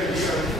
here, here.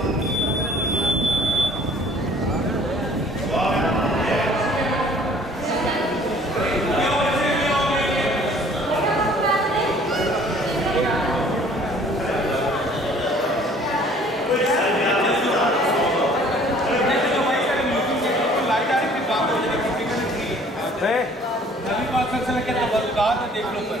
देख लो पर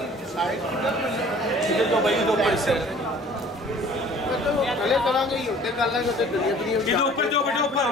इधर तो भाई दो पर से गले करांगे ही होते है ते दुनिया दुनिया इधर ऊपर जो बेटा ऊपर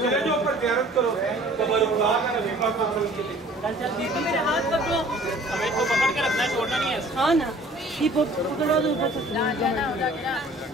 चले जो ऊपर ज़ियारत करो तो बरुखा का नबी पाक को के लिए दीदी मेरे हाथ पकड़ो हमें इसको पकड़ के रखना छोड़ना नहीं है हाँ ना ये पकड़ो तो ऊपर से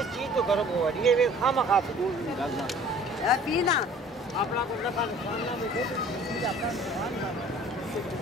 इस चीज़ तो गर्व हो रही है वे खाम खासी दूर निकालना पीना। अपना को नफा नुकसान ना मिले अपना नुकसान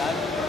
done.